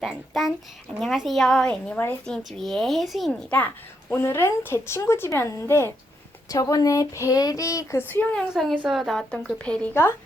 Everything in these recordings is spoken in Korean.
딴딴. 안녕하세요. 애니멀레스인 TV의 혜수입니다. 오늘은 제 친구 집에 왔는데 저번에 베리 그 수영 영상에서 나왔던 그 베리가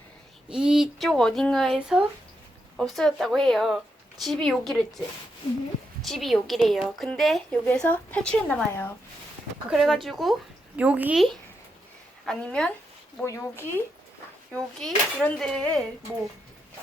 이쪽 어딘가에서 없어졌다고 해요. 집이 여기랬지? 집이 여기래요. 근데 여기에서 탈출했나 봐요. 그래가지고 여기 아니면 뭐 여기 여기 이런 데에 뭐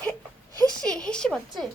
해, 해시 해시 맞지?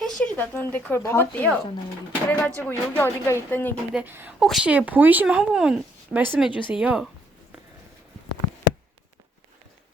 해실이 놔뒀는데 그걸 먹었대요. 그래가지고 여기 어딘가 있던 얘긴데 혹시 보이시면 한 번만 말씀해 주세요.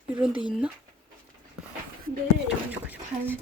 이런 데 있나? 네. 단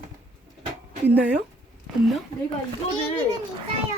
있나요? 없나? 내가 이거를 있어요.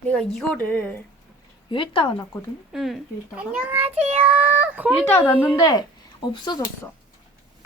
내가 이거를 여기다가 놨거든. 응 여기다가. 안녕하세요. 여기다가 놨는데 없어졌어.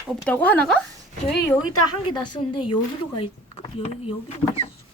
없다고 하나가? 여기 여기다 한개 놨었는데 여기로 가 있, 여기 여기로 가 있었어.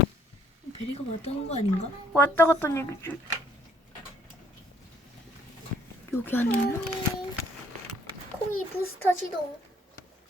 베리가 맞다는 거 아닌가? 왔다 갔던 얘기지. 여기 아니에요? 콩이, 콩이 부스터 시동.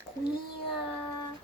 공이야.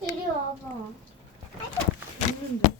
이리 와봐. 있는데.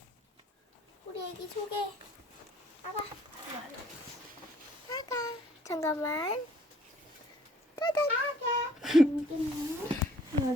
우리 애기 소개. 아가. 아가. 잠깐만.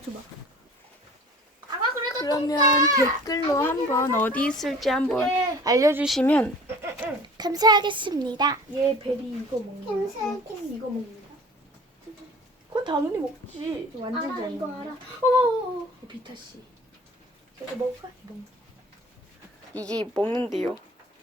하나 줘봐. 아가 그래도 그러면 댓글로 한번 어디 있을지 한번 알려주시면 감사하겠습니다. 얘 베리 이거 먹는 거. 감사하겠습니다. 콩 이거 먹는 거. 그건 당연히 먹지. 완전 알아 잘 이거 먹는 알아. 거. 어. 비타 씨. 이거 먹을까? 이거. 이게 먹는데요.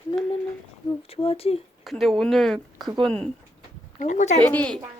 노노노. 이거 좋아하지? 근데 오늘 그건 아이고 잘 베리. 먹는다.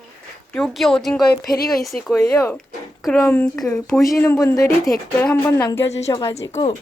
여기 어딘가에 베리가 있을 거예요. 그럼 그 보시는 분들이 댓글 한번 남겨주셔가지고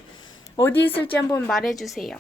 어디 있을지 한번 말해주세요.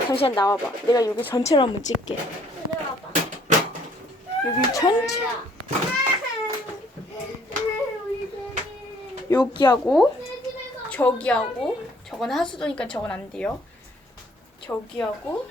잠시만 나와봐. 내가 여기 전체를 한번 찍게. 와봐. 여기 전체. 여기하고 저기하고 저건 하수도니까 저건 안 돼요. 저기하고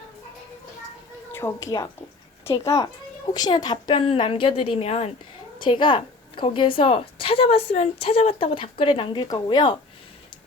저기하고 제가 혹시나 답변 남겨드리면 제가 거기에서 찾아봤으면 찾아봤다고 답글에 남길 거고요.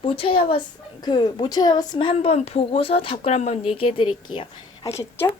못 찾아봤 그 못 찾아봤으면 한번 보고서 답글 한번 얘기해 드릴게요. 아셨죠?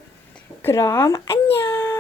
그럼 안녕.